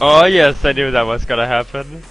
Oh yes, I knew that was gonna happen.